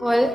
Paul,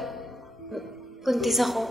buntis ako.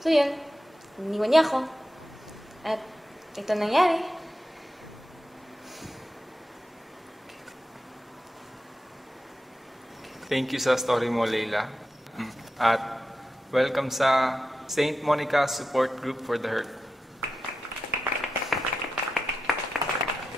So yun, iniwan niya ako. At ito nangyari. Thank you sa story mo, Leila. At welcome sa St. Monica Support Group for the Hurt.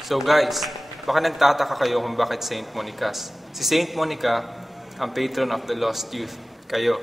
So guys, baka nagtataka kayo kung bakit St. Monica's. Si St. Monica, ang patron of the lost youth. Kayo.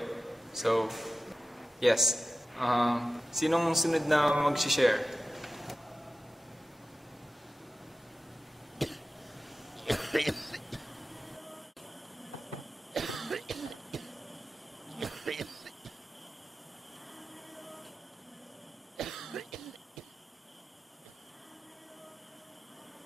So, yes. Uh, sinong sunod na mag-share?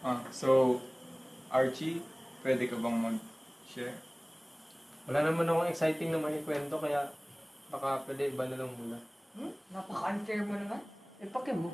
Ah, so, Archie, pwede ka bang mag-share? Wala naman akong exciting na maikwento kaya baka pwede iba na lang muna. Hmm? Napaka-unfair mo naman. Eh, pake mo.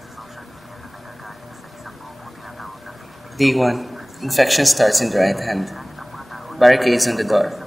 sa social media na nagagaling sa isang grupo tinatawag na Philippine Day 1. Infection starts in the right hand. Barricades on the door.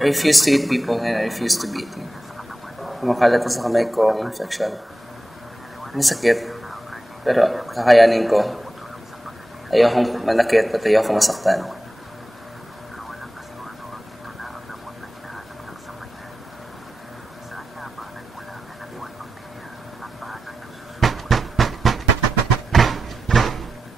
I refuse to eat people and I refuse to be eaten. Kumakalat sa kamay ko ang infection. Masakit, pero kakayanin ko. Ayokong manakit at ayokong masaktan.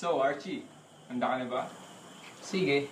So, Archie, handa ka na ba? Sige.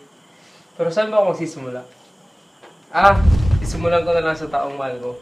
Pero saan ba ako magsisimula? Ah, sisimulan ko na lang sa taong mahal ko.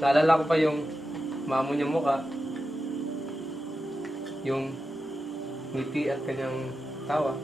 Naalala ko pa yung mamo niya mukha. Yung ngiti at kanyang tawa.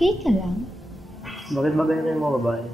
Okay ka lang? Bakit ba ganyan yung mga babae?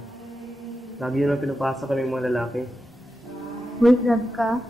Lagi yun ang pinapasa kami mga lalaki. Uy, grab ka.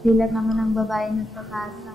Dilat naman ang babae nagpapasa.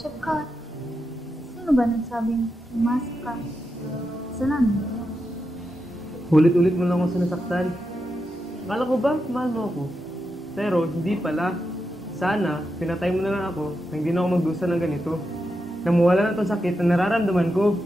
Tsaka, sino ba nagsabing umasok ka? Saan mo? Ulit-ulit mo lang ako sinasaktan. Akala ko ba, mahal mo ako. Pero hindi pala. Sana, pinatay mo na lang ako na hindi na ako magdusa ng ganito. Na mawala na itong sakit na nararamdaman ko.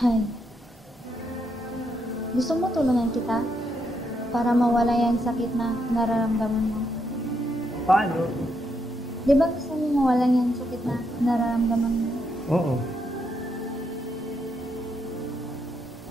Hay. Gusto mo tulungan kita? Para mawala yung sakit na nararamdaman mo. Paano? Di ba gusto mo mawala yung sakit na nararamdaman mo? Oo.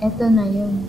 Eto na yun.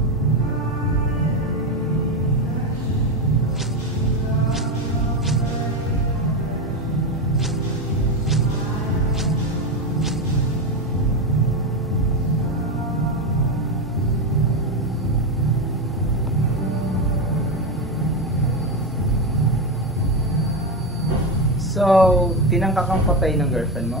So, tinangka kang patay ng girlfriend mo?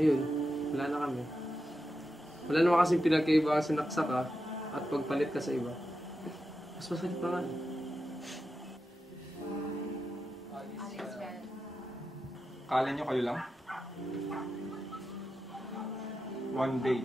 Ayun, wala na kami. Wala naman kasing pinagkaiba sa naksa ka at pagpalit ka sa iba. Mas masakit pa nga. Kala nyo kayo lang? One day.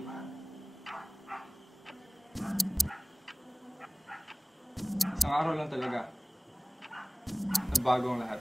Isang araw lang talaga. Nabago ang lahat.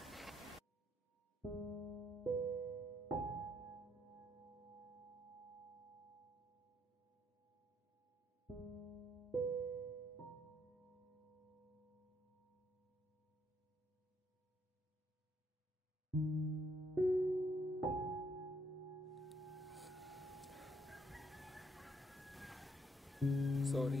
Sorry.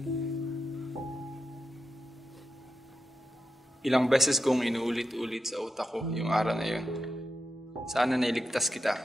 Ilang beses kong inuulit-ulit sa utak ko yung araw na yun. Sana nailigtas kita.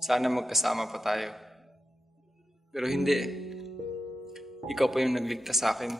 Sana magkasama pa tayo. Pero hindi. Ikaw pa yung nagligtas sa akin.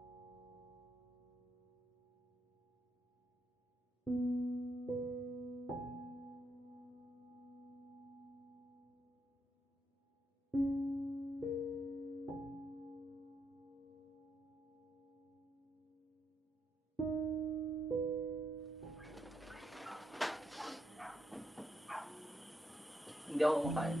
Hindi ako kumakain.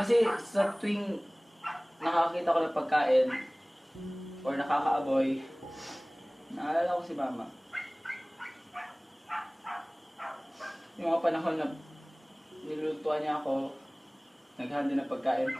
Kasi sa tuwing nakakita ko ng pagkain or nakakaaboy, naalala ko si mama. Yung mga panahon na nilulutuan niya ako, naghahanda ng pagkain.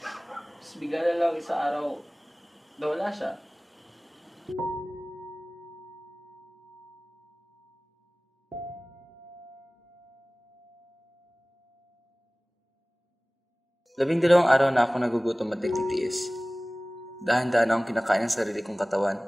Tapos bigla lang isa araw, nawala siya. Labing dalawang araw na ako nagugutom at nagtitiis. Dahan-dahan akong kinakain ang sarili kong katawan.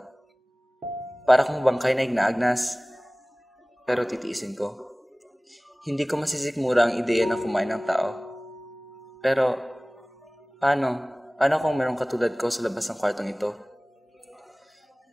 Para kong bangkay na ignaagnas. Pero titiisin ko. Hindi ko masisikmura ang ideya na kumain ng tao. Pero, paano? Paano kung merong katulad ko sa labas ng kwartong ito?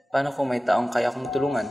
Paano kung may taong kaya kong tulungan?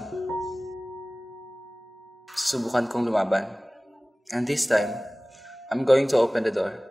Susubukan kong lumaban. And this time, I'm going to open the door.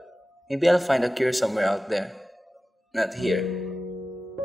Maybe I'll find a cure somewhere out there. Not here.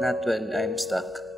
Not when I'm stuck.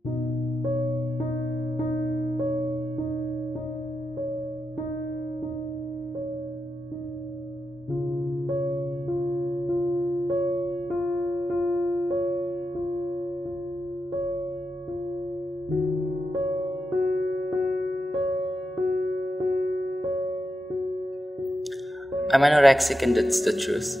I'm anorexic and that's the truth.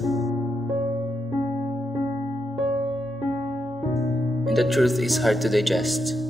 And the truth is hard to digest.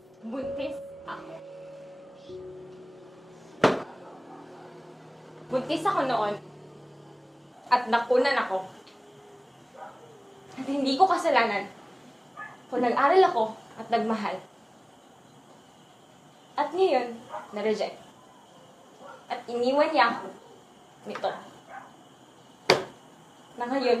Ngayon,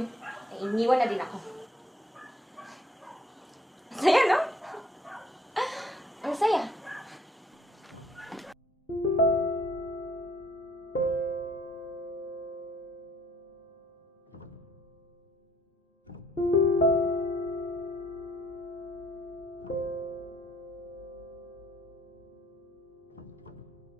ay iniwan na din ako. Ang saya, no? Ang saya.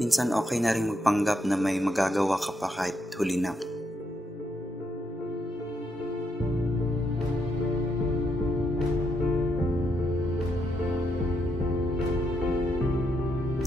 Minsan okay na rin magpanggap na may magagawa ka pa kahit huli na.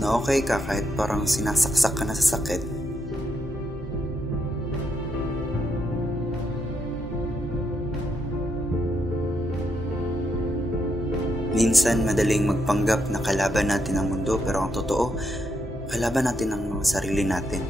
Na okay ka kahit parang sinasaksak ka na sa sakit. Minsan madaling magpanggap na kalaban natin ang mundo pero ang totoo, kalaban natin ang mga sarili natin.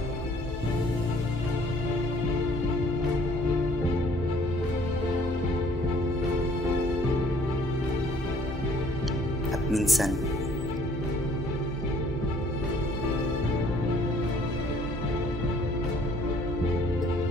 At minsan,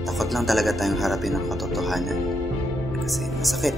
takot lang talaga tayong harapin ang katotohanan. Kasi masakit.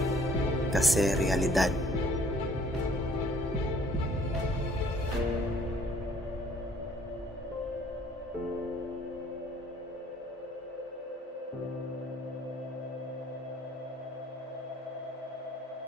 Kasi realidad.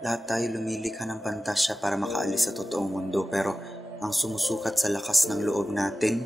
Lahat tayo lumilikha ng pantasya para makaalis sa totoong mundo pero ang sumusukat sa lakas ng loob natin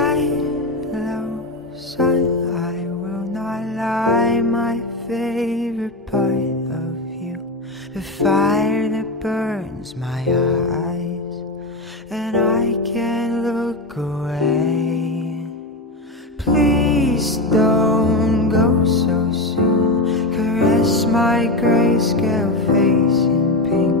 My grayscale face in pink